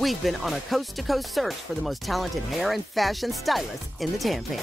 We've been on a coast to coast search for the most talented hair and fashion stylists in the Tam Fam.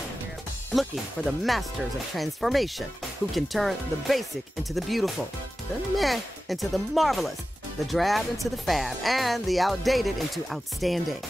Looking for the masters of transformation who can turn the basic into the beautiful, the meh into the marvelous, the drab into the fab, and the outdated into outstanding.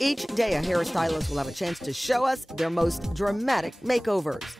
Each day, a hairstylist will have a chance to show us their most dramatic makeovers.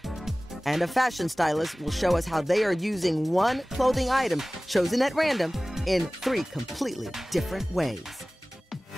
And a fashion stylist will show us how they are using one clothing item chosen at random in three completely different ways.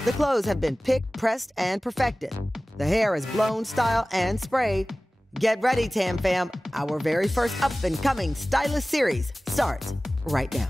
The clothes have been picked, pressed, and perfected. The hair is blown, styled, and sprayed. Get ready, Tam Fam. Our very first up and coming stylist series starts right now.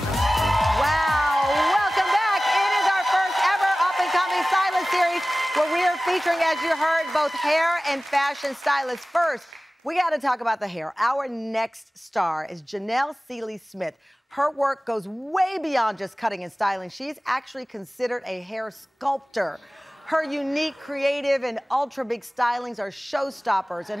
Wow, welcome back. It is our first ever up and coming stylist series where we are featuring, as you heard, both hair and fashion stylists. First, we got to talk about the hair. Our next star is Janel Sealy Smith. Her work goes way beyond just cutting and styling. She's actually considered a hair sculptor. Her unique, creative, and ultra big stylings are showstoppers, and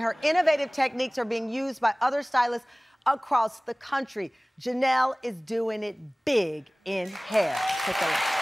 her innovative techniques are being used by other stylists across the country. Janel is doing it big in hair. Take a look.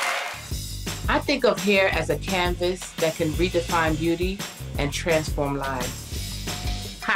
I think of hair as a canvas that can redefine beauty and transform lives.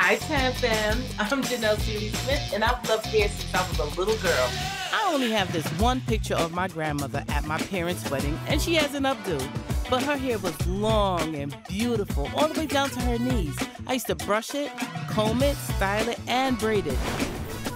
Hi, Tam Fam. I'm Janel Sealy Smith, and I've loved hair since I was a little girl. I only have this one picture of my grandmother at my parents' wedding, and she has an updo. But her hair was long and beautiful, all the way down to her knees. I used to brush it, comb it, style it, and braid it.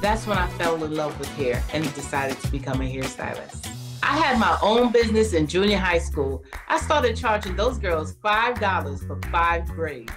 That's when I fell in love with hair and decided to become a hairstylist. I had my own business in junior high school. I started charging those girls $5 for five braids.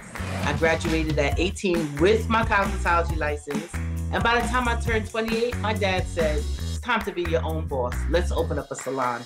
I graduated at 18 with my cosmetology license. And by the time I turned 28, my dad said, it's time to be your own boss. Let's open up a salon.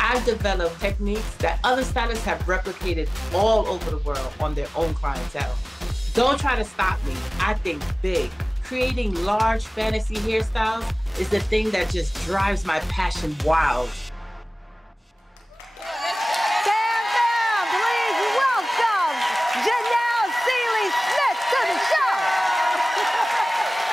I've developed techniques that other stylists have replicated all over the world on their own clientele. Don't try to stop me. I think big. Creating large fantasy hairstyles is the thing that just drives my passion wild.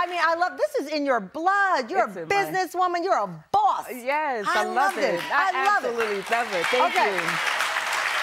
I mean, I love this is in your blood. You're it's a businesswoman. My... You're a boss. Yes, I, I love, love it. I, I love absolutely it. love it. Thank okay. you.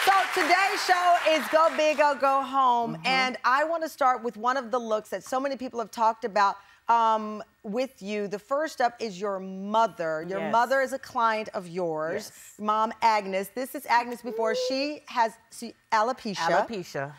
So today's show is Go Big or Go Home, mm-hmm. and I want to start with one of the looks that so many people have talked about um, with you. The first up is your mother. Your yes. mother is a client of yours, yes. Mom Agnes. This is Agnes before she has see, alopecia. Alopecia.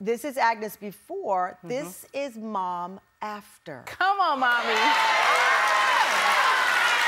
This is Agnes before. Mm-hmm. This is Mom after. Come on, mommy.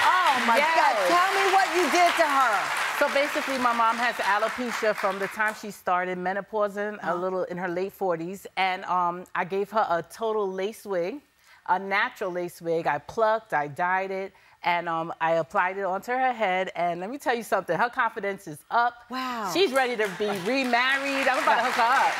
Oh my yes. God. Tell me what you did to her. So basically, my mom has alopecia from the time she started menopausing, uh-huh. a little in her late 40s. And um, I gave her a total lace wig, a natural lace wig. I plucked, I dyed it and um, I applied it onto her head. And let me tell you something, her confidence is up. Wow. She's ready to be remarried. I'm about to hook her up.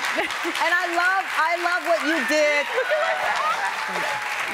and I love, I love what you did.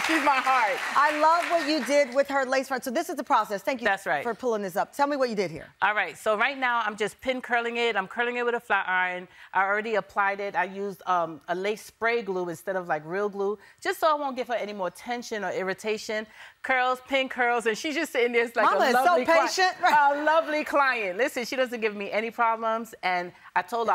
She's my heart. I love what you did with her lace front. So this is the process. Thank you That's right. for pulling this up. Tell me what you did here. All right. So right now I'm just pin curling it. I'm curling it with a flat iron. I already applied it. I used um, a lace spray glue instead of like real glue, just so I won't give her any more tension or irritation. Curls, pin curls, and she's just sitting there like Mama a lovely, so patient. a lovely client. Listen, she doesn't give me any problems, and I told her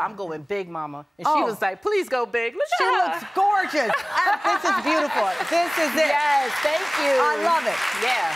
I'm going big, Mama, and oh. she was like, "Please go big." Look she looks gorgeous. this is beautiful. This is it. Yes, thank you. I love it. Yeah.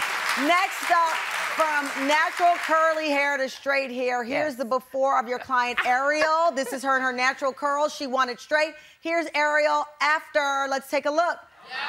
Next up, from natural curly hair to straight hair, here's yes. the before of your client, Ariel. this is her and her natural curls. She wanted straight. Here's Ariel after. Let's take a look.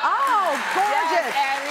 Oh, gorgeous. Yes,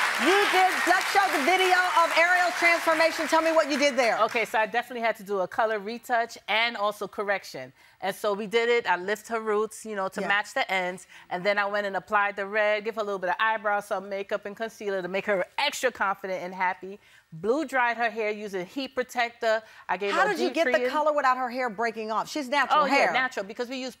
you did. Let's show the video of Ariel's transformation. Tell me what you did there. Okay, so I definitely had to do a color retouch and also correction. And so we did it. I lift her roots, you know, to yeah. match the ends. And then I went and applied the red, give her a little bit of eyebrow, some makeup and concealer to make her extra confident and happy. Blue dried her hair using heat protector. I gave her How her did you get the color without her hair breaking off? She's natural oh, hair. yeah, natural because we used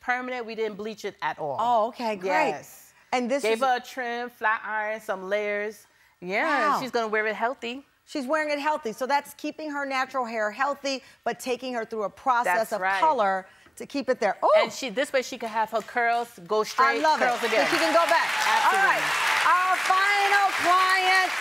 permanent. We didn't bleach it at all. Oh, okay, great. Yes. And this gave is... her a trim, flat iron, some layers. Yeah, wow. she's gonna wear it healthy. She's wearing it healthy. So that's keeping her natural hair healthy, but taking her through a process that's of right. color to keep it there. Oh, and she this way she can have her curls go straight. I love curls it. again. So she can go back. Absolutely. All right, our final client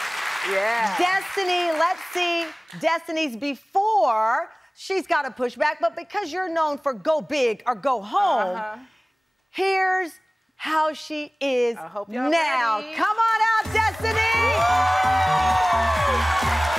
Yeah. Destiny, let's see Destiny's before. She's got to push back, but because you're known for go big or go home, Uh-huh. here's how she is I hope now. ready. Come on out, Destiny!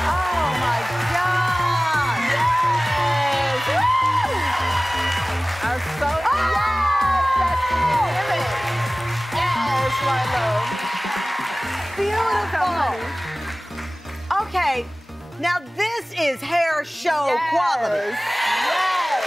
Oh my God! Yes. I'm so oh! Yes, my love. Beautiful. Okay, now this is hair show Yes. quality. Yes.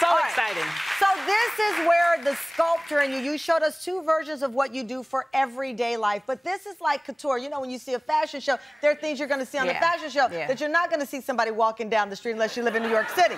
So All right. Exciting. So this is where the sculptor and you, you showed us two versions of what you do for everyday life. But this is like couture. You know, when you see a fashion show, there are things you're going to see on Yeah. a fashion show Yeah. that you're not going to see somebody walking down the street unless you live in New York City.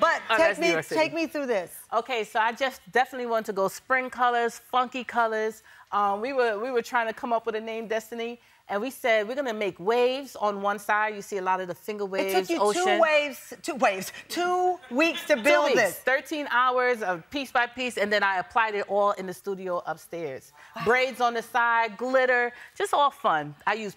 But Oh, take me, take me through this. Okay, so I just definitely want to go spring colors, funky colors. Um, we were we were trying to come up with a name, Destiny, and we said we're gonna make waves on one side. You see a lot of the finger waves, It took you ocean. two waves, two waves, two weeks to Two build weeks, this. 13 hours of piece by piece, and then I applied it all in the studio upstairs. Braids on the side, glitter, just all fun. I use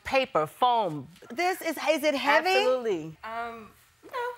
paper, foam. This is, is it heavy? Absolutely. Um,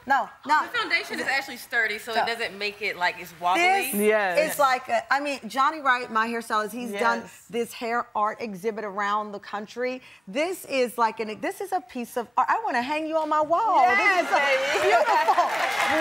No, no. the foundation is actually sturdy, so No. it doesn't make it like it's wobbly. This Yes. is like, a, I mean, Johnny Wright, my hairstylist, he's done this hair art exhibit around the country. This is like an, this is a piece of art. I want to hang you on my wall. Yes, this is so baby. beautiful.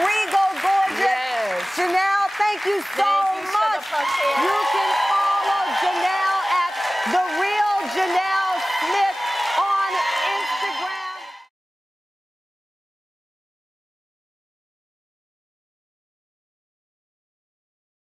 Regal gorgeous. Yes. Janel, thank you so Thank you, much. Sugar Punch Hair. You can follow Janel at the real Janel Smith